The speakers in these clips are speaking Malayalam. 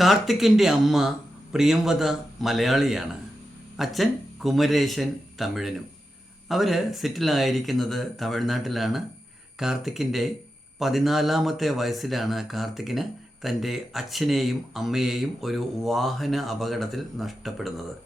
കാർത്തിക്കിന്റെ അമ്മ പ്രിയംവത മലയാളിയാണ്. അച്ഛൻ കുമരേശൻ തമിഴനും. അവർ സിറ്റിലായിരിക്കുന്നത് തമിഴ്നാട്ടിലാണ്. കാർത്തിക്കിന്റെ പതിനാലാമത്തെ വയസ്സിലാണ് കാർത്തിക്കിന് തന്റെ അച്ഛനെയും അമ്മയെയും ഒരു വാഹന അപകടത്തിൽ നഷ്ടപ്പെടുന്നത്.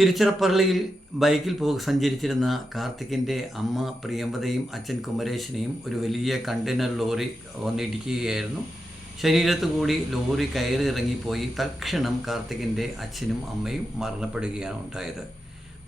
തിരുച്ചിറപ്പള്ളിയിൽ ബൈക്കിൽ പോ സഞ്ചരിച്ചിരുന്ന കാർത്തിക്കിന്റെ അമ്മ പ്രിയംവതയും അച്ഛൻ കുമരേശനെയും ഒരു വലിയ കണ്ടെയ്നർ ലോറി വന്നിടിക്കുകയായിരുന്നു. ശരീരത്തു കൂടി ലോറി കയറി ഇറങ്ങിപ്പോയി. തൽക്ഷണം കാർത്തിക്കിന്റെ അച്ഛനും അമ്മയും മരണപ്പെടുകയാണ് ഉണ്ടായത്.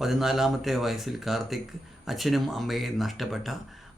പതിനാലാമത്തെ വയസ്സിൽ കാർത്തിക് അച്ഛനും അമ്മയെ നഷ്ടപ്പെട്ട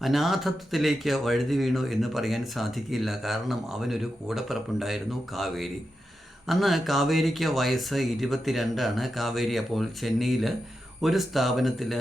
അനാഥത്വത്തിലേക്ക് വഴുതി വീണു എന്ന് പറയാൻ സാധിക്കില്ല. കാരണം അവനൊരു കൂടപ്പിറപ്പുണ്ടായിരുന്നു കാവേരി. അന്ന് കാവേരിക്ക് വയസ്സ് ഇരുപത്തിരണ്ടാണ്. കാവേരി അപ്പോൾ ചെന്നൈയിൽ ഒരു സ്ഥാപനത്തിൽ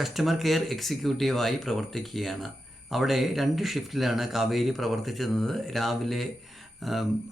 കസ്റ്റമർ കെയർ എക്സിക്യൂട്ടീവായി പ്രവർത്തിക്കുകയാണ്. അവിടെ രണ്ട് ഷിഫ്റ്റിലാണ് കാവേരി പ്രവർത്തിച്ചിരുന്നത്. രാവിലെ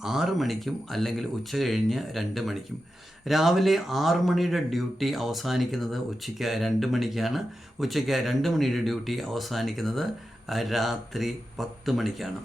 ആറ് മണിക്കും അല്ലെങ്കിൽ ഉച്ച കഴിഞ്ഞ് രണ്ട് മണിക്കും. രാവിലെ ആറ് മണിയുടെ ഡ്യൂട്ടി അവസാനിക്കുന്നത് ഉച്ചയ്ക്ക് രണ്ട് മണിക്കാണ്. ഉച്ചയ്ക്ക് രണ്ട് മണിയുടെ ഡ്യൂട്ടി അവസാനിക്കുന്നത് രാത്രി പത്ത് മണിക്കാണ്.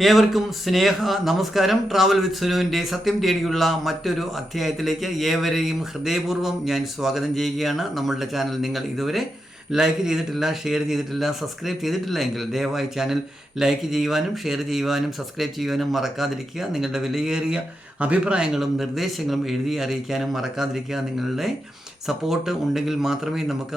ഏവർക്കും സ്നേഹ നമസ്കാരം. ട്രാവൽ വിത്ത് സുനുവിന്റെ സത്യം തേടിയുള്ള മറ്റൊരു അധ്യായത്തിലേക്ക് ഏവരെയും ഹൃദയപൂർവം ഞാൻ സ്വാഗതം ചെയ്യുകയാണ്. നമ്മളുടെ ചാനൽ നിങ്ങൾ ഇതുവരെ ലൈക്ക് ചെയ്തിട്ടില്ല ഷെയർ ചെയ്തിട്ടില്ല സബ്സ്ക്രൈബ് ചെയ്തിട്ടില്ല എങ്കിൽ ദയവായി ചാനൽ ലൈക്ക് ചെയ്യുവാനും ഷെയർ ചെയ്യുവാനും സബ്സ്ക്രൈബ് ചെയ്യുവാനും മറക്കാതിരിക്കുക. നിങ്ങളുടെ വിലയേറിയ അഭിപ്രായങ്ങളും നിർദ്ദേശങ്ങളും എഴുതി അറിയിക്കാനും മറക്കാതിരിക്കുക. നിങ്ങളുടെ സപ്പോർട്ട് ഉണ്ടെങ്കിൽ മാത്രമേ നമുക്ക്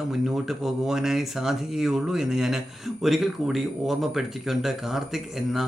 മുന്നോട്ട് പോകുവാനായി സാധിക്കുകയുള്ളൂ എന്ന് ഞാൻ ഒരിക്കൽ കൂടി ഓർമ്മപ്പെടുത്തിക്കൊണ്ട് കാർത്തിക് എന്ന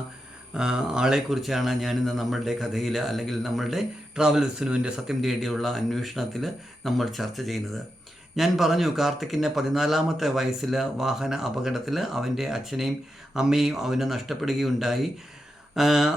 ആളെക്കുറിച്ചാണ് ഞാനിന്ന് നമ്മളുടെ കഥയിൽ അല്ലെങ്കിൽ നമ്മളുടെ ട്രാവൽ വിസ്നുവിന്റെ സത്യം തേടിയുള്ള അന്വേഷണത്തിൽ നമ്മൾ ചർച്ച ചെയ്യുന്നത്. ഞാൻ പറഞ്ഞു കാർത്തിക്കിന്റെ പതിനാലാമത്തെ വയസ്സിൽ വാഹന അപകടത്തിൽ അവന്റെ അച്ഛനെയും അമ്മയും അവന് നഷ്ടപ്പെടുകയുണ്ടായി.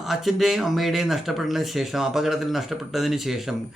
അച്ഛന്റെയും അമ്മയുടെയും നഷ്ടപ്പെട്ടതിന് ശേഷം അപകടത്തിൽ നഷ്ടപ്പെട്ടതിന് ശേഷം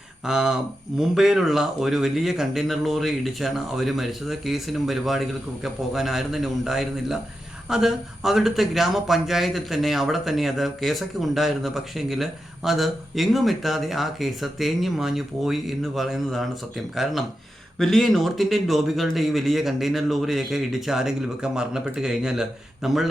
മുംബൈയിലുള്ള ഒരു വലിയ കണ്ടെയ്നർ ലോറി ഇടിച്ചാണ് അവർ മരിച്ചത്. കേസിനും പരിപാടികൾക്കുമൊക്കെ പോകാനായിരുന്നു ഉണ്ടായിരുന്നില്ല. അത് അവിടുത്തെ ഗ്രാമപഞ്ചായത്തിൽ തന്നെ അവിടെ തന്നെ അത് കേസൊക്കെ ഉണ്ടായിരുന്നു. പക്ഷേങ്കിൽ അത് എങ്ങും എത്താതെ ആ കേസ് തേഞ്ഞു മാഞ്ഞു പോയി എന്ന് പറയുന്നതാണ് സത്യം. കാരണം വലിയ നോർത്ത് ഇന്ത്യൻ ലോബികളുടെ ഈ വലിയ കണ്ടെയ്നർ ലോറിയൊക്കെ ഇടിച്ച് ആരെങ്കിലുമൊക്കെ മരണപ്പെട്ട് കഴിഞ്ഞാൽ നമ്മൾ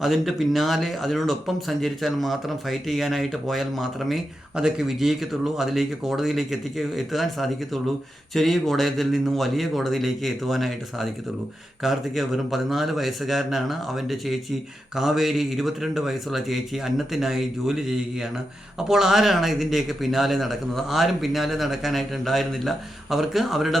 അതിന്റെ പിന്നാലെ അതിനോടൊപ്പം സഞ്ചരിച്ചാൽ മാത്രം ഫൈറ്റ് ചെയ്യാനായിട്ട് പോയാൽ മാത്രമേ അതൊക്കെ വിജയിക്കത്തുള്ളൂ. അതിലേക്ക് കോടതിയിലേക്ക് എത്തിക്ക എത്താൻ സാധിക്കത്തുള്ളൂ. ചെറിയ കോടതിയിൽ നിന്നും വലിയ കോടതിയിലേക്ക് എത്തുവാനായിട്ട് സാധിക്കത്തുള്ളൂ. കാർത്തിക് വെറും പതിനാല് വയസ്സുകാരനാണ്. അവന്റെ ചേച്ചി കാവേരി ഇരുപത്തിരണ്ട് വയസ്സുള്ള ചേച്ചി അന്നത്തിനായി ജോലി ചെയ്യുകയാണ്. അപ്പോൾ ആരാണ് ഇതിന്റെയൊക്കെ പിന്നാലെ നടക്കുന്നത്? ആരും പിന്നാലെ നടക്കാനായിട്ട് ഉണ്ടായിരുന്നില്ല. അവർക്ക് അവരുടെ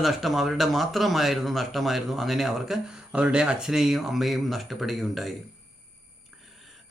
നഷ്ടം അവരുടെ മാത്രമായിരുന്നു നഷ്ടമായിരുന്നു. അങ്ങനെ അവർക്ക് അവരുടെ അച്ഛനെയും അമ്മയും നഷ്ടപ്പെടുകയുണ്ടായി.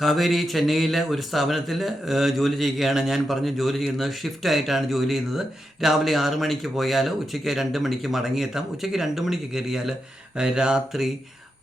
കാവേരി ചെന്നൈയിലെ ഒരു സ്ഥാപനത്തിൽ ജോലി ചെയ്യുകയാണ് ഞാൻ പറഞ്ഞു ജോലി ചെയ്യുന്നത്. ഷിഫ്റ്റ് ആയിട്ടാണ് ജോലി ചെയ്യുന്നത്. രാവിലെ ആറ് മണിക്ക് പോയാൽ ഉച്ചയ്ക്ക് രണ്ട് മണിക്ക് മടങ്ങിയെത്താം. ഉച്ചയ്ക്ക് രണ്ട് മണിക്ക് കയറിയാൽ രാത്രി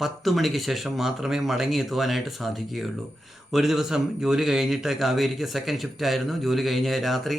പത്ത് മണിക്ക് ശേഷം മാത്രമേ മടങ്ങിയെത്തുവാനായിട്ട് സാധിക്കുകയുള്ളൂ. ഒരു ദിവസം ജോലി കഴിഞ്ഞിട്ട് കാവേരിക്ക് സെക്കൻഡ് ഷിഫ്റ്റ് ആയിരുന്നു. ജോലി കഴിഞ്ഞ് രാത്രി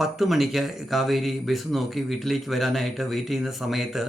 പത്ത് മണിക്ക് കാവേരി ബസ് നോക്കി വീട്ടിലേക്ക് വരാനായിട്ട് വെയിറ്റ് ചെയ്യുന്ന സമയത്ത്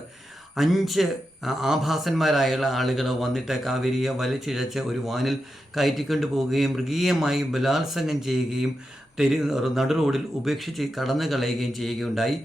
അഞ്ച് ആഭാസന്മാരായുള്ള ആളുകൾ വന്നിട്ട് കാവേരിയെ വലിച്ചിഴച്ച് ഒരു വാനിൽ കയറ്റിക്കൊണ്ട് പോവുകയും മൃഗീയമായി ബലാത്സംഗം ചെയ്യുകയും തെരു നടു റോഡിൽ ഉപേക്ഷിച്ച് കടന്നു കളയുകയും ചെയ്യുകയുണ്ടായി.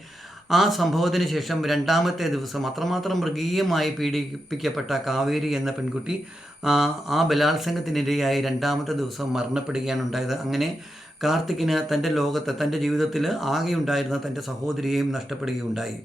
ആ സംഭവത്തിന് ശേഷം രണ്ടാമത്തെ ദിവസം അത്രമാത്രം മൃഗീയമായി പീഡിപ്പിക്കപ്പെട്ട കാവേരി എന്ന പെൺകുട്ടി ആ, ബലാത്സംഗത്തിനിരയായി രണ്ടാമത്തെ ദിവസം മരണപ്പെടുകയാണ് ഉണ്ടായത്. അങ്ങനെ കാർത്തിക്കിന് തന്റെ ലോകത്ത് തന്റെ ജീവിതത്തിൽ ആകെയുണ്ടായിരുന്ന തന്റെ സഹോദരിയെയും നഷ്ടപ്പെടുകയുണ്ടായി.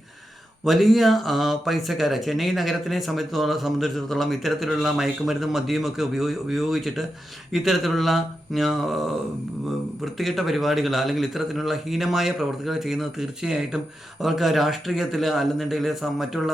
വലിയ പൈസക്കാരെ. ചെന്നൈ നഗരത്തിനെ സംബന്ധിച്ചോളം സംബന്ധിച്ചിടത്തോളം ഇത്തരത്തിലുള്ള മയക്കുമരുന്നും മദ്യവുമൊക്കെ ഉപയോഗി ഉപയോഗിച്ചിട്ട് ഇത്തരത്തിലുള്ള വൃത്തികെട്ട പരിപാടികൾ അല്ലെങ്കിൽ ഇത്തരത്തിലുള്ള ഹീനമായ പ്രവർത്തികൾ ചെയ്യുന്നത് തീർച്ചയായിട്ടും അവർക്ക് രാഷ്ട്രീയത്തിൽ അല്ലെന്നുണ്ടെങ്കിൽ മറ്റുള്ള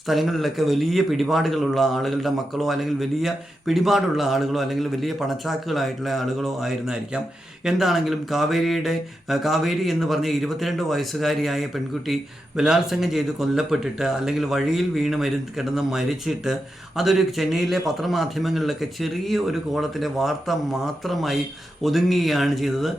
സ്ഥലങ്ങളിലൊക്കെ വലിയ പിടിപാടുകളുള്ള ആളുകളുടെ മക്കളോ അല്ലെങ്കിൽ വലിയ പിടിപാടുള്ള ആളുകളോ അല്ലെങ്കിൽ വലിയ പണച്ചാക്കുകളായിട്ടുള്ള ആളുകളോ ആയിരുന്നായിരിക്കാം. എന്താണെങ്കിലും കാവേരിയുടെ കാവേരി എന്ന് പറഞ്ഞ ഇരുപത്തിരണ്ട് വയസ്സുകാരിയായ പെൺകുട്ടി ബലാത്സംഗം ചെയ്ത് കൊല്ലപ്പെട്ടിട്ട് അല്ലെങ്കിൽ വഴിയിൽ വീണ് മരി കിടന്ന് മരിച്ചിട്ട് അതൊരു ചെന്നൈയിലെ പത്രമാധ്യമങ്ങളിലൊക്കെ ചെറിയ ഒരു കോളത്തിലെ വാർത്ത മാത്രമായി ഒതുങ്ങുകയാണ് ചെയ്തത്.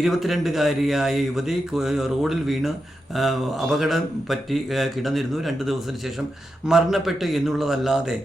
ഇരുപത്തിരണ്ടുകാരിയായ യുവതി റോഡിൽ വീണ് അപകടം പറ്റി കിടന്നിരുന്നു. രണ്ട് ദിവസത്തിന് ശേഷം മരണപ്പെട്ടു എന്നുള്ളതല്ലാതെ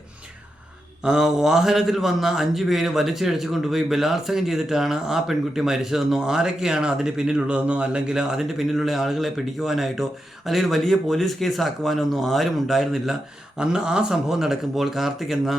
വാഹനത്തിൽ വന്ന അഞ്ച് പേര് വലിച്ചിഴച്ച് കൊണ്ടുപോയി ബലാത്സംഗം ചെയ്തിട്ടാണ് ആ പെൺകുട്ടി മരിച്ചതെന്നോ ആരൊക്കെയാണ് അതിന്റെ പിന്നിലുള്ളതെന്നോ അല്ലെങ്കിൽ അതിന്റെ പിന്നിലുള്ള ആളുകളെ പിടിക്കുവാനായിട്ടോ അല്ലെങ്കിൽ വലിയ പോലീസ് കേസ് ആക്കുവാനൊന്നും ആരും ഉണ്ടായിരുന്നില്ല. അന്ന് ആ സംഭവം നടക്കുമ്പോൾ കാർത്തിക് എന്ന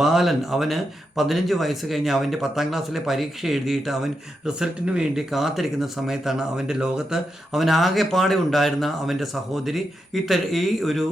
ബാലൻ അവന് പതിനഞ്ച് വയസ്സ് കഴിഞ്ഞ് അവന്റെ പത്താം ക്ലാസ്സിലെ പരീക്ഷ എഴുതിയിട്ട് അവൻ റിസൾട്ടിന് വേണ്ടി കാത്തിരിക്കുന്ന സമയത്താണ് അവന്റെ ലോകത്ത് അവനാകെപ്പാടെ ഉണ്ടായിരുന്ന അവന്റെ സഹോദരി ഇത്ത ഈ ഒരു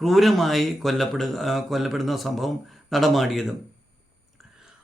ക്രൂരമായി കൊല്ലപ്പെടുക കൊല്ലപ്പെടുന്ന സംഭവം നടമാടിയതും.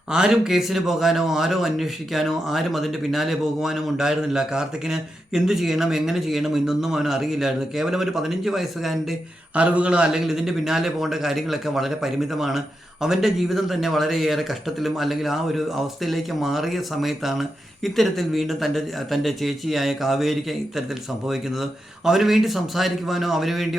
ആരും കേസിന് പോകാനോ ആരോ അന്വേഷിക്കാനോ ആരും അതിന്റെ പിന്നാലെ പോകുവാനോ ഉണ്ടായിരുന്നില്ല. കാർത്തിക്കിന് എന്ത് ചെയ്യണം എങ്ങനെ ചെയ്യണം എന്നൊന്നും അവൻ അറിയില്ലായിരുന്നു. കേവലം ഒരു പതിനഞ്ച് വയസ്സുകാരന്റെ അറിവുകളോ അല്ലെങ്കിൽ ഇതിന്റെ പിന്നാലെ പോകേണ്ട കാര്യങ്ങളൊക്കെ വളരെ പരിമിതമാണ്. അവന്റെ ജീവിതം തന്നെ വളരെയേറെ കഷ്ടത്തിലും അല്ലെങ്കിൽ ആ ഒരു അവസ്ഥയിലേക്ക് മാറിയ സമയത്താണ് ഇത്തരത്തിൽ വീണ്ടും തന്റെ തന്റെ ചേച്ചിയായ കാവേരിക്ക് ഇത്തരത്തിൽ സംഭവിക്കുന്നത്. അവന് വേണ്ടി സംസാരിക്കുവാനോ അവന് വേണ്ടി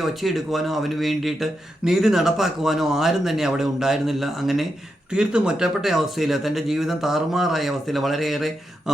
ഒച്ചയെടുക്കുവാനോ അവന് വേണ്ടിയിട്ട് നീതി നടപ്പാക്കുവാനോ ആരും തന്നെ അവിടെ ഉണ്ടായിരുന്നില്ല. അങ്ങനെ തീർത്തും ഒറ്റപ്പെട്ട അവസ്ഥയിൽ തന്റെ ജീവിതം താറുമാറായ അവസ്ഥയിൽ വളരെയേറെ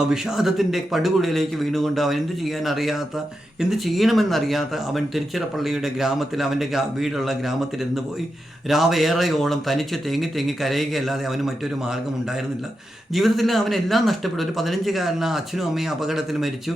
വിഷാദത്തിന്റെ പടുകുഴിയിലേക്ക് വീണുകൊണ്ട് അവൻ എന്ത് ചെയ്യാൻ അറിയാത്ത എന്ത് ചെയ്യണമെന്നറിയാത്ത അവൻ തിരുച്ചിറപ്പള്ളിയുടെ ഗ്രാമത്തിൽ അവന്റെ വീടുള്ള ഗ്രാമത്തിൽ ഇരുന്ന് പോയി. രാവേറെയോളം തനിച്ച് തേങ്ങി തേങ്ങി കരയുകയല്ലാതെ അവന് മറ്റൊരു മാർഗം ഉണ്ടായിരുന്നില്ല ജീവിതത്തിൽ അവനെല്ലാം നഷ്ടപ്പെട്ടു. ഒരു പതിനഞ്ചുകാരന് അച്ഛനും അമ്മയും അപകടത്തിൽ മരിച്ചു.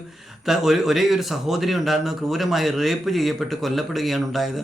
ഒരു ഒരേ സഹോദരി ഉണ്ടായിരുന്ന ക്രൂരമായി റേപ്പ് ചെയ്യപ്പെട്ട് കൊല്ലപ്പെടുകയാണ് ഉണ്ടായത്.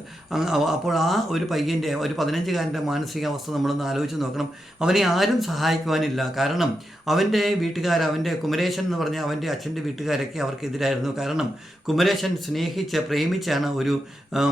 അപ്പോൾ ആ ഒരു പയ്യന്റെ ഒരു പതിനഞ്ചുകാരന്റെ മാനസികാവസ്ഥ നമ്മളൊന്ന് ആലോചിച്ച് നോക്കണം. അവനെ ആരും സഹായിക്കുവാനില്ല. കാരണം അവന്റെ വീട്ടുകാർ അവന്റെ കുമരേശൻ എന്ന് പറഞ്ഞ അവന്റെ അച്ഛന്റെ വീട്ടുകാരൊക്കെ അവർക്കെതിരായിരുന്നു. കാരണം കുമരേശൻ സ്നേഹിച്ച് പ്രേമിച്ചാണ് ഒരു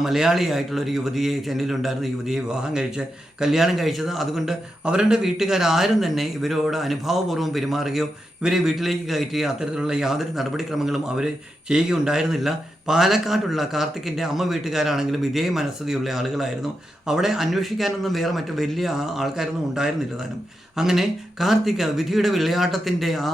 മലയാളിയായിട്ടുള്ള ഒരു യുവതിയെ ചെന്നൈയിലുണ്ടായിരുന്ന യുവതിയെ വിവാഹം കഴിച്ച് കല്യാണം കഴിച്ചത്. അതുകൊണ്ട് അവരുടെ വീട്ടുകാരും തന്നെ ഇവരോട് അനുഭാവപൂർവം പെരുമാറുകയോ ഇവരെ വീട്ടിലേക്ക് കയറ്റി അത്തരത്തിലുള്ള യാതൊരു നടപടിക്രമങ്ങളും അവർ ചെയ്യുകയുണ്ടായിരുന്നില്ല. പാലക്കാട്ടുള്ള കാർത്തിക്കിന്റെ അമ്മ വീട്ടുകാരാണെങ്കിലും ഇതേ മനസ്ഥിതിയുള്ള ആളുകളായിരുന്നു. അവിടെ അന്വേഷിക്കാനൊന്നും വേറെ മറ്റു വലിയ ആൾക്കാരൊന്നും ഉണ്ടായിരുന്നില്ല താനും. അങ്ങനെ കാർത്തിക് വിധിയുടെ വിളയാട്ടത്തിന്റെ ആ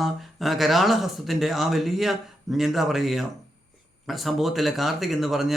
കരാളഹസ്തത്തിന്റെ ആ വലിയ എന്താ പറയുക സംഭവത്തിലെ കാർത്തിക് എന്ന് പറഞ്ഞ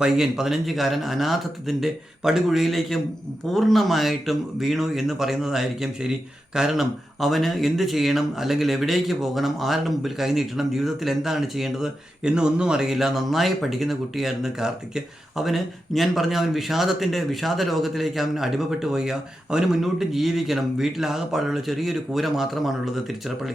പയ്യൻ പതിനഞ്ചുകാരൻ അനാഥത്വത്തിന്റെ പടുകുഴിയിലേക്ക് പൂർണമായിട്ടും വീണു എന്ന് പറയുന്നതായിരിക്കും ശരി. കാരണം അവന് എന്ത് ചെയ്യണം? അല്ലെങ്കിൽ എവിടേക്ക് പോകണം? ആരുടെ മുമ്പിൽ കൈനീട്ടണം ജീവിതത്തിൽ എന്താണ് ചെയ്യേണ്ടത് എന്നൊന്നും അറിയില്ല. നന്നായി പഠിക്കുന്ന കുട്ടിയായിരുന്നു കാർത്തിക്. അവന് ഞാൻ പറഞ്ഞ അവൻ വിഷാദത്തിന്റെ വിഷാദ ലോകത്തിലേക്ക് അവൻ അടിമപ്പെട്ടു പോയി. അവന് മുന്നോട്ട് ജീവിക്കണം. വീട്ടിലാകെപ്പാടുള്ള ചെറിയൊരു കൂര മാത്രമാണുള്ളത് തിരുച്ചിറപ്പള്ളി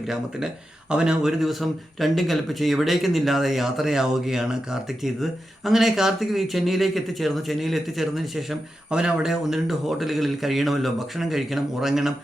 ഗ്രാമത്തിൽ അവന് ഒരു ദിവസം രണ്ടും കൽപ്പിച്ച് എവിടേക്കെന്നില്ലാതെ യാത്രയാവുകയാണ് കാർത്തിക് ചെയ്തത്. അങ്ങനെ കാർത്തിക് ചെന്നൈയിലേക്ക് എത്തിച്ചേർന്നു. ചെന്നൈയിൽ എത്തിച്ചേർന്നതിന് ശേഷം അവൻ അവിടെ ഒന്ന് രണ്ട് ഹോട്ടലുകളിൽ കഴിയണമല്ലോ ഭക്ഷണം കഴിക്കണം ഉറങ്ങണം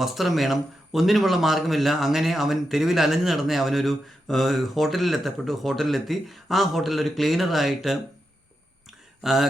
വസ്ത്രം വേണം ഒന്നിനുമുള്ള മാർഗമില്ല അങ്ങനെ അവൻ തെരുവിൽ അലഞ്ഞു നടന്ന അവനൊരു ഹോട്ടലിൽ എത്തപ്പെട്ടു. ഹോട്ടലിലെത്തി. ആ ഹോട്ടലിൽ ഒരു ക്ലീനറായിട്ട്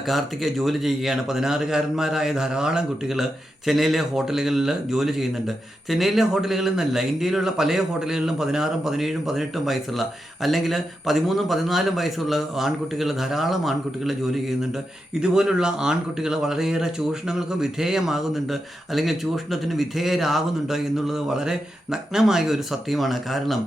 കാർത്തിക് ജോലി ചെയ്യുകയാണ്. പതിനാറുകാരന്മാരായ ധാരാളം കുട്ടികൾ ചെന്നൈയിലെ ഹോട്ടലുകളിൽ ജോലി ചെയ്യുന്നുണ്ട്. ചെന്നൈയിലെ ഹോട്ടലുകളിൽ നിന്നല്ല ഇന്ത്യയിലുള്ള പല ഹോട്ടലുകളിലും പതിനാറും പതിനേഴും പതിനെട്ടും വയസ്സുള്ള അല്ലെങ്കിൽ പതിമൂന്നും പതിനാലും വയസ്സുള്ള ആൺകുട്ടികൾ ധാരാളം ആൺകുട്ടികൾ ജോലി ചെയ്യുന്നുണ്ട്. ഇതുപോലുള്ള ആൺകുട്ടികൾ വളരെയേറെ ചൂഷണങ്ങൾക്കും വിധേയമാകുന്നുണ്ട് അല്ലെങ്കിൽ ചൂഷണത്തിന് വിധേയരാകുന്നുണ്ട് എന്നുള്ളത് വളരെ നഗ്നമായ ഒരു സത്യമാണ്. കാരണം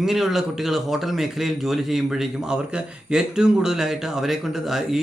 ഇങ്ങനെയുള്ള കുട്ടികൾ ഹോട്ടൽ മേഖലയിൽ ജോലി ചെയ്യുമ്പോഴേക്കും അവർക്ക് ഏറ്റവും കൂടുതലായിട്ട് അവരെ കൊണ്ട് ഈ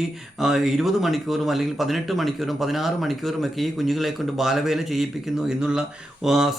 ഇരുപത് മണിക്കൂറും അല്ലെങ്കിൽ പതിനെട്ട് മണിക്കൂറും പതിനാറ് മണിക്കൂറും ഒക്കെ ഈ കുഞ്ഞുങ്ങളെ കൊണ്ട് ബാലവേല ചെയ്യിപ്പിക്കുന്നു എന്നുള്ള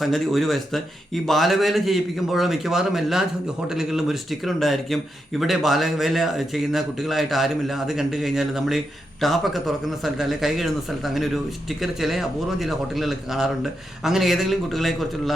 സംഗതി ഒരു വശത്ത്. ഈ ബാലവേല ചെയ്യിപ്പിക്കുമ്പോൾ മിക്കവാറും എല്ലാ ഹോട്ടലുകളിലും ഒരു സ്റ്റിക്കർ ഉണ്ടായിരിക്കും. ഇവിടെ ബാലവേല ചെയ്യുന്ന കുട്ടികളായിട്ട് ആരുമില്ല. അത് കണ്ടു കഴിഞ്ഞാൽ നമ്മൾ ടാപ്പൊക്കെ തുറക്കുന്ന സ്ഥലത്ത് അല്ലെങ്കിൽ കൈ കഴുകുന്ന സ്ഥലത്ത് അങ്ങനെ ഒരു സ്റ്റിക്കർ ചില അപൂർവം ചില ഹോട്ടലുകളിലൊക്കെ കാണാറുണ്ട്. അങ്ങനെ ഏതെങ്കിലും കുട്ടികളെക്കുറിച്ചുള്ള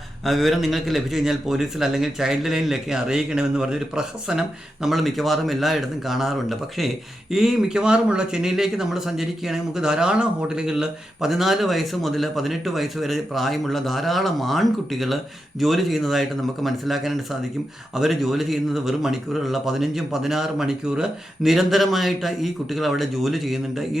വിവരം നിങ്ങൾക്ക് ലഭിച്ചു കഴിഞ്ഞാൽ പോലീസിൽ അല്ലെങ്കിൽ ചൈൽഡ് ലൈനിലൊക്കെ അറിയിക്കണമെന്ന് പറഞ്ഞൊരു പ്രഹസനം നമ്മൾ മിക്കവാറും എല്ലായിടത്തും കാണാറുണ്ട്. പക്ഷേ ഈ മിക്കവാറുമുള്ള ചെന്നൈയിലേക്ക് നമ്മൾ സഞ്ചരിക്കുകയാണെങ്കിൽ നമുക്ക് ധാരാളം ഹോട്ടലുകളിൽ പതിനാല് വയസ്സ് മുതൽ പതിനെട്ട് വയസ്സ് വരെ പ്രായമുള്ള ധാരാളം ആൺകുട്ടികൾ ജോലി ചെയ്യുന്നതായിട്ട് നമുക്ക് മനസ്സിലാക്കാനായിട്ട് സാധിക്കും. അവർ ജോലി ചെയ്യുന്നത് വെറും മണിക്കൂറുള്ള പതിനഞ്ചും പതിനാറ് മണിക്കൂർ നിരന്തരമായിട്ട് ഈ കുട്ടികൾ അവിടെ ജോലി ചെയ്യുന്നുണ്ട്. ഈ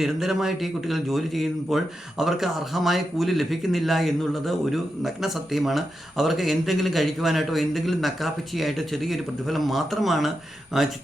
നിരന്തരമായിട്ട് ഈ കുട്ടികൾ ജോലി ചെയ്യുമ്പോൾ അവർക്ക് അർഹമായ കൂലി ലഭിക്കുന്നില്ല എന്നുള്ളത് ഒരു നഗ്ന സത്യമാണ്. അവർക്ക് എന്തെങ്കിലും കഴിക്കുവാനായിട്ടോ എന്തെങ്കിലും നക്കാപ്പിച്ചിയായിട്ടോ ചെറിയൊരു പ്രതിഫലം മാത്രമാണ്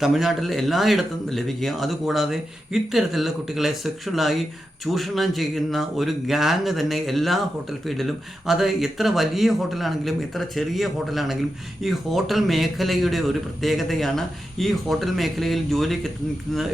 തമിഴ്നാട്ടിൽ എല്ലായിടത്തും ലഭിക്കുക. അതുകൂടാതെ ഇത്തരത്തിലുള്ള കുട്ടികളെ സെക്ഷുവലായി ചൂഷണം ചെയ്യുന്ന ഒരു ഗാങ് തന്നെ എല്ലാ ഹോട്ടൽ ഫീൽഡിലും അത് എത്ര വലിയ ഹോട്ടലാണെങ്കിലും എത്ര ചെറിയ ഹോട്ടലാണെങ്കിലും ഈ ഹോട്ടൽ മേഖലയുടെ ഒരു പ്രത്യേകതയാണ്. ഈ ഹോട്ടൽ മേഖലയിൽ ജോലിക്ക്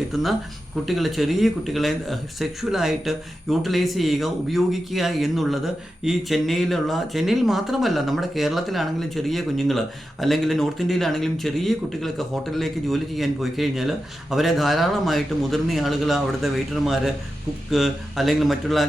എത്തുന്ന കുട്ടികൾ ചെറിയ കുട്ടികളെ സെക്ഷുവലായിട്ട് യൂട്ടിലൈസ് ചെയ്യുക ഉപയോഗിക്കുക എന്നുള്ളത് ഈ ചെന്നൈയിലുള്ള ചെന്നൈയിൽ മാത്രമല്ല നമ്മുടെ കേരളത്തിലാണെങ്കിലും ചെറിയ കുഞ്ഞുങ്ങൾ അല്ലെങ്കിൽ നോർത്ത് ഇന്ത്യയിലാണെങ്കിലും ചെറിയ കുട്ടികളൊക്കെ ഹോട്ടലിലേക്ക് ജോലി ചെയ്യാൻ പോയി കഴിഞ്ഞാൽ അവരെ ധാരാളമായിട്ട് മുതിർന്ന ആളുകൾ അവിടുത്തെ വെയിറ്റർമാർ കുക്ക് അല്ലെങ്കിൽ മറ്റുള്ള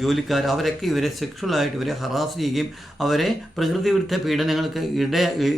ജോലിക്കാർ അവരൊക്കെ ഇവരെ സെക്ഷുവലായിട്ട് ഇവരെ ഹറാസ് ചെയ്യുകയും അവരെ പ്രകൃതി വിരുദ്ധ പീഡനങ്ങൾക്ക് ഇട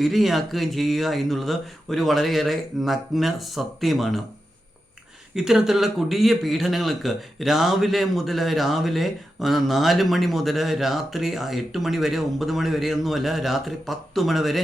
ഇരയാക്കുകയും ചെയ്യുക എന്നുള്ളത് ഒരു വളരെയേറെ നഗ്ന സത്യമാണ്. ഇത്തരത്തിലുള്ള കൊടിയ പീഡനങ്ങൾക്ക് രാവിലെ മുതൽ രാവിലെ നാല് മണി മുതൽ രാത്രി എട്ട് മണി വരെ ഒമ്പത് മണി വരെ ഒന്നുമല്ല രാത്രി പത്ത് മണി വരെ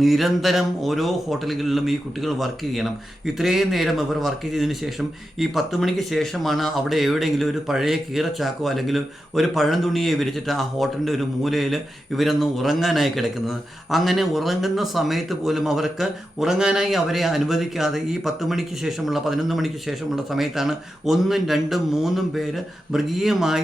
നിരന്തരം ഓരോ ഹോട്ടലുകളിലും ഈ കുട്ടികൾ വർക്ക് ചെയ്യണം. ഇത്രയും നേരം ഇവർ വർക്ക് ചെയ്തതിന് ശേഷം ഈ പത്ത് മണിക്ക് ശേഷമാണ് അവിടെ എവിടെയെങ്കിലും ഒരു പഴയ കീറച്ചാക്കോ അല്ലെങ്കിൽ ഒരു പഴം തുണിയെ വിരിച്ചിട്ട് ആ ഹോട്ടലിന്റെ ഒരു മൂലയിൽ ഇവരൊന്ന് ഉറങ്ങാനായി കിടക്കുന്നത്. അങ്ങനെ ഉറങ്ങുന്ന സമയത്ത് പോലും അവർക്ക് ഉറങ്ങാനായി അവരെ അനുവദിക്കാതെ ഈ പത്ത് മണിക്ക് ശേഷമുള്ള പതിനൊന്ന് മണിക്ക് ശേഷമുള്ള സമയത്താണ് ഒന്നും രണ്ടും മൂന്നും പേര് മൃഗീയമായി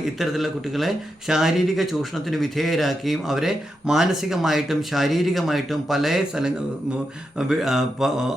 ഇത്തരത്തിലുള്ള കുട്ടികളെ ശാരീരിക ചൂഷണത്തിന് വിധേയരാക്കുകയും അവരെ മാനസികമായിട്ടും ശാരീരികമായിട്ടും പല സ്ഥല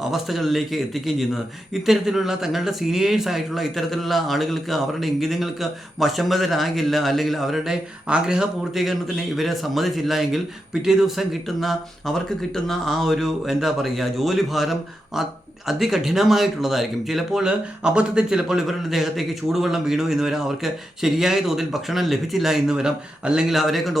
അവസ്ഥകളിലേക്ക് എത്തിക്കുകയും ചെയ്യുന്നത്. ഇത്തരത്തിലുള്ള തങ്ങളുടെ സീനിയേഴ്സ് ആയിട്ടുള്ള ഇത്തരത്തിലുള്ള ആളുകൾക്ക് അവരുടെ ഇംഗിതങ്ങൾക്ക് വശംവതരാകില്ല അല്ലെങ്കിൽ അവരുടെ ആഗ്രഹ പൂർത്തീകരണത്തിന് ഇവരെ സമ്മതിച്ചില്ല എങ്കിൽ പിറ്റേ ദിവസം കിട്ടുന്ന അവർക്ക് കിട്ടുന്ന ആ ഒരു എന്താ പറയുക ജോലിഭാരം അ- അതികഠിനമായിട്ടുള്ളതായിരിക്കും. ചിലപ്പോൾ അബദ്ധത്തിൽ ചിലപ്പോൾ ഇവരുടെ ദേഹത്തേക്ക് ചൂടുവെള്ളം വീണു എന്ന് വരാം. അവർക്ക് ശരിയായ തോതിൽ ഭക്ഷണം ലഭിച്ചില്ല എന്ന് വരാം. അല്ലെങ്കിൽ അവരെ കൊണ്ട്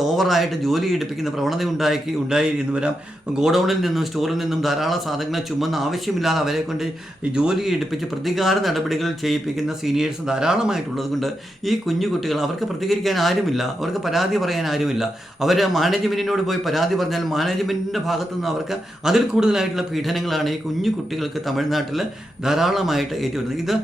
ഓവറായിട്ട് ജോലി എടുപ്പിക്കുന്ന പ്രവണത ഉണ്ടാക്കി ഉണ്ടായി എന്ന് വരാം. ഗോഡൗണിൽ നിന്നും സ്റ്റോറിൽ നിന്നും ധാരാളം സാധനങ്ങൾ ചുമന്ന ആവശ്യമില്ലാതെ അവരെ കൊണ്ട് ജോലി എടുപ്പിച്ച് പ്രതികാര നടപടികൾ ചെയ്യിപ്പിക്കുന്ന സീനിയേഴ്സ് ധാരാളമായിട്ടുള്ളത് കൊണ്ട് ഈ കുഞ്ഞു കുട്ടികൾ അവർക്ക് പ്രതികരിക്കാൻ ആരുമില്ല. അവർക്ക് പരാതി പറയാൻ ആരുമില്ല. അവർ മാനേജ്മെന്റിനോട് പോയി പരാതി പറഞ്ഞാൽ മാനേജ്മെന്റിന്റെ ഭാഗത്തുനിന്ന് അവർക്ക് അതിൽ കൂടുതലായിട്ടുള്ള പീഡനങ്ങളാണ് ഈ കുഞ്ഞു കുട്ടികൾക്ക് തമിഴ്നാട്ടിൽ ധാരാളമായിട്ട് ഏറ്റുവരുന്നത്. ഇത്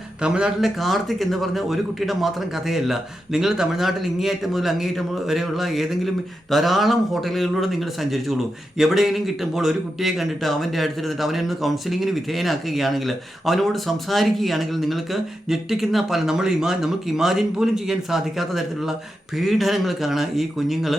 തമിഴ്നാട്ടിലെ കാർത്തിക് എന്ന് പറഞ്ഞ ഒരു കുട്ടിയുടെ മാത്രം കഥയല്ല. നിങ്ങൾ തമിഴ്നാട്ടിൽ ഇങ്ങേയറ്റം മുതൽ അങ്ങേയറ്റം വരെയുള്ള ഏതെങ്കിലും ധാരാളം ഹോട്ടലുകളിലൂടെ നിങ്ങൾ സഞ്ചരിച്ചോളൂ. എവിടെയെങ്കിലും കിട്ടുമ്പോൾ ഒരു കുട്ടിയെ കണ്ടിട്ട് അവന്റെ അടുത്തിരുന്നിട്ട് അവനെ ഒന്ന് കൗൺസിലിങ്ങിന് വിധേയനാക്കുകയാണെങ്കിൽ അവനോട് സംസാരിക്കുകയാണെങ്കിൽ നിങ്ങൾക്ക് ഞെട്ടിക്കുന്ന പല നമ്മൾ ഇമാ നമുക്ക് ഇമാജിൻ പോലും ചെയ്യാൻ സാധിക്കാത്ത തരത്തിലുള്ള പീഡനങ്ങൾക്കാണ് ഈ കുഞ്ഞുങ്ങൾ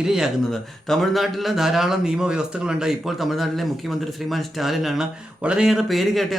ഇരയാകുന്നത്. തമിഴ്നാട്ടിൽ ധാരാളം നിയമവ്യവസ്ഥകളുണ്ട്. ഇപ്പോൾ തമിഴ്നാട്ടിലെ മുഖ്യമന്ത്രി ശ്രീമാൻ സ്റ്റാലിനാണ് വളരെയേറെ പേര് കേട്ട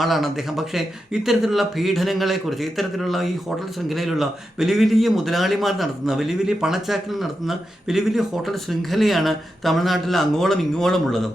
ആളാണ് അദ്ദേഹം. പക്ഷേ ഇത്തരത്തിലുള്ള പീഡനങ്ങളെക്കുറിച്ച് ഇത്തരത്തിലുള്ള ഈ ഹോട്ടൽ ശൃംഖലയിലുള്ള വലിയ വലിയ മുതലാളിമാർ നടത്തുന്ന വലിയ വലിയ പണച്ചാക്കൽ നടത്തുന്ന വലിയ വലിയ ഹോട്ടൽ ശൃംഖലയാണ് തമിഴ്നാട്ടിൽ അങ്ങോളം ഇങ്ങോളം ഉള്ളത്.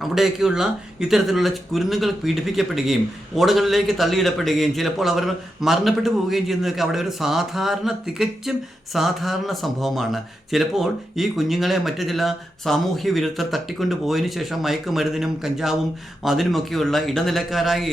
അവിടെയൊക്കെയുള്ള ഇത്തരത്തിലുള്ള കുരുന്നുകൾ പീഡിപ്പിക്കപ്പെടുകയും ഓടകളിലേക്ക് തള്ളിയിടപ്പെടുകയും ചിലപ്പോൾ അവർ മരണപ്പെട്ടു പോവുകയും ചെയ്യുന്നതൊക്കെ അവിടെ ഒരു സാധാരണ തികച്ചും സാധാരണ സംഭവമാണ്. ചിലപ്പോൾ ഈ കുഞ്ഞുങ്ങളെ മറ്റു ചില സാമൂഹ്യ വിരുദ്ധർ തട്ടിക്കൊണ്ടു പോയതിന് ശേഷം മയക്കുമരുന്നിനും കഞ്ചാവും അതിനുമൊക്കെയുള്ള ഇടനിലക്കാരായി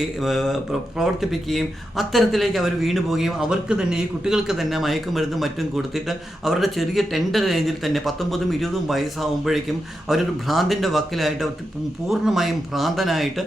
പ്രവർത്തിപ്പിക്കുകയും അത്തരത്തിലേക്ക് അവർ വീണു പോവുകയും അവർക്ക് തന്നെ ഈ കുട്ടികൾക്ക് തന്നെ മയക്കുമരുന്നും മറ്റും കൊടുത്തിട്ട് അവരുടെ ചെറിയ ടെൻഡർ റേഞ്ചിൽ തന്നെ പത്തൊമ്പതും ഇരുപതും വയസ്സാവുമ്പോഴേക്കും അവരൊരു ഭ്രാന്തിന്റെ വക്കിലായിട്ട് പൂർണമായും ഭ്രാന്തനായിട്ട്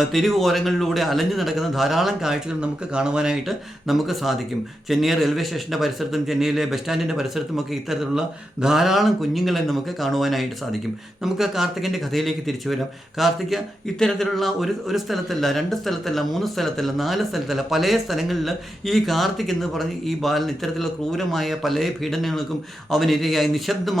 തെരുവോരങ്ങളിലൂടെ അലഞ്ഞു നടക്കുന്ന ധാരാളം കാഴ്ചകൾ നമുക്ക് കാണുവാനായിട്ട് നമുക്ക് സാധിക്കും. ചെന്നൈ റെയിൽവേ സ്റ്റേഷന്റെ പരിസരത്തും ചെന്നൈയിലെ ബസ് സ്റ്റാൻഡിന്റെ പരിസരത്തുമൊക്കെ ഇത്തരത്തിലുള്ള ധാരാളം കുഞ്ഞുങ്ങളെ നമുക്ക് കാണുവാനായിട്ട് സാധിക്കും. നമുക്ക് കാർത്തികന്റെ കഥയിലേക്ക് തിരിച്ചു വരാം. കാർത്തിക ഇത്തരത്തിലുള്ള ഒരു ഒരു സ്ഥലത്തല്ല രണ്ട് സ്ഥലത്തല്ല മൂന്ന് സ്ഥലത്തല്ല നാല് സ്ഥലത്തല്ല പല സ്ഥലങ്ങളിൽ ഈ കാർത്തിക് എന്ന് പറഞ്ഞ് ഈ ബാലൻ ഇത്തരത്തിലുള്ള ക്രൂരമായ പല പീഡനങ്ങൾക്കും അവനിരയായി നിശബ്ദം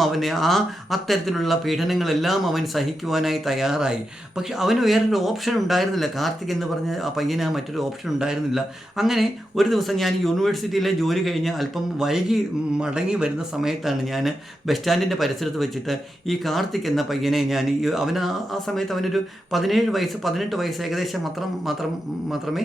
അവനെ ആ അത്തരത്തിലുള്ള പീഡനങ്ങളെല്ലാം അവൻ സഹിക്കുവാനായി തയ്യാറായി. പക്ഷെ അവന് വേറൊരു ഓപ്ഷൻ ഉണ്ടായിരുന്നില്ല. കാർത്തിക് എന്ന് പറഞ്ഞ ആ പയ്യന് മറ്റൊരു ഓപ്ഷൻ ഉണ്ടായിരുന്നില്ല. അങ്ങനെ ഒരു ദിവസം ഞാൻ യൂണിവേഴ്സിറ്റിയിലെ ജോലി കഴിഞ്ഞ് അല്പം വൈകി മടങ്ങി വരുന്ന സമയത്താണ് ഞാൻ ബസ് സ്റ്റാൻഡിന്റെ പരിസരത്ത് വെച്ചിട്ട് ഈ കാർത്തിക് എന്ന പയ്യനെ ഞാൻ ഈ അവന് ആ- സമയത്ത് അവനൊരു പതിനേഴ് വയസ്സ് പതിനെട്ട് വയസ്സ് ഏകദേശം മാത്രം മാത്രം മാത്രമേ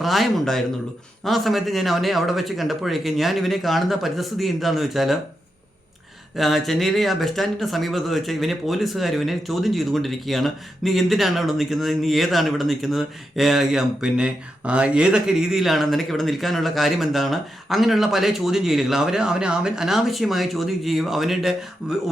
പ്രായമുണ്ടായിരുന്നുള്ളൂ. ആ സമയത്ത് ഞാൻ അവനെ അവിടെ വെച്ച് കണ്ടപ്പോഴേക്കും ഞാൻ ഇവനെ കാണുന്ന പരിസ്ഥിതി എന്താണെന്ന് വെച്ചാൽ ചെന്നൈയിലെ ആ ബസ് സ്റ്റാൻഡിന്റെ സമീപത്ത് വെച്ച് ഇവനെ പോലീസുകാർ ഇവനെ ചോദ്യം ചെയ്തുകൊണ്ടിരിക്കുകയാണ്. നീ എന്തിനാണ് ഇവിടെ നിൽക്കുന്നത്? നീ ഏതാണ് ഇവിടെ നിൽക്കുന്നത്? പിന്നെ ഏതൊക്കെ രീതിയിലാണ് നിനക്ക് ഇവിടെ നിൽക്കാനുള്ള കാര്യം എന്താണ്? അങ്ങനെയുള്ള പല ചോദ്യം ചെയ്യലുകൾ. അവർ അവനെ അവൻ അനാവശ്യമായി ചോദ്യം ചെയ്യും അവനുടെ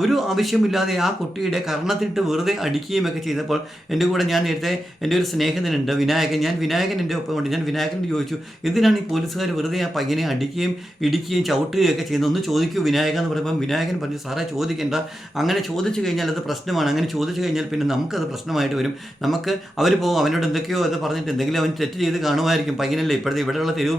ഒരു ആവശ്യമില്ലാതെ ആ കുട്ടിയുടെ കർണത്തിട്ട് വെറുതെ അടിക്കുകയും ഒക്കെ ചെയ്തപ്പോൾ എന്റെ കൂടെ ഞാൻ നേരത്തെ എന്റെ ഒരു സ്നേഹിതനുണ്ട് വിനായകൻ. ഞാൻ വിനായകൻ എന്റെ ഒപ്പം ഉണ്ട്. ഞാൻ വിനായകനോട് ചോദിച്ചു എന്തിനാണ് ഈ പോലീസുകാർ വെറുതെ ആ പയ്യനെ അടിക്കുകയും ഇടിക്കുകയും ചവിട്ടുകയും ഒക്കെ ചെയ്യുന്നത്? ഒന്ന് ചോദിക്കൂ വിനായക എന്ന് പറയുമ്പോൾ വിനായകൻ പറഞ്ഞു സാറേ ചോദിക്കേണ്ട. അങ്ങനെ ചോദിച്ചു കഴിഞ്ഞാൽ അത് പ്രശ്നമാണ്. അങ്ങനെ ചോദിച്ചു കഴിഞ്ഞാൽ പിന്നെ നമുക്കത് പ്രശ്നമായിട്ട് വരും. നമുക്ക് അവർ പോകും അവനോട് എന്തൊക്കെയോ അത് പറഞ്ഞിട്ട് എന്തെങ്കിലും അവൻ തെറ്റ് ചെയ്ത് കാണുമായിരിക്കും. പയ്യനല്ലേ ഇപ്പോഴത്തെ ഇവിടെയുള്ള തെരുവ്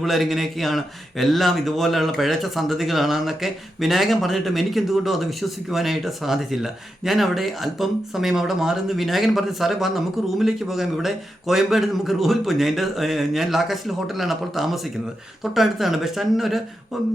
പിള്ളേർ ഇങ്ങനെയൊക്കെയാണ് എല്ലാം ഇതുപോലെയുള്ള പിഴച്ച സന്തതികളാണെന്നൊക്കെ വിനായകൻ പറഞ്ഞിട്ടും എനിക്ക് എന്തുകൊണ്ടോ അത് വിശ്വസിക്കുവാനായിട്ട് സാധിച്ചില്ല. ഞാൻ അവിടെ അല്പം സമയം അവിടെ മാറുന്നു. വിനായകൻ പറഞ്ഞു സാറേ വാ നമുക്ക് റൂമിലേക്ക് പോകാം. ഇവിടെ കോയമ്പേട് നമുക്ക് റൂമിൽ പോയി. ഞാൻ എന്റെ ഞാൻ ലാക്കാശിൽ ഹോട്ടലിലാണ് അപ്പോൾ താമസിക്കുന്നത്. തൊട്ടടുത്താണ്. ബസ് സ്റ്റാൻഡിന് ഒരു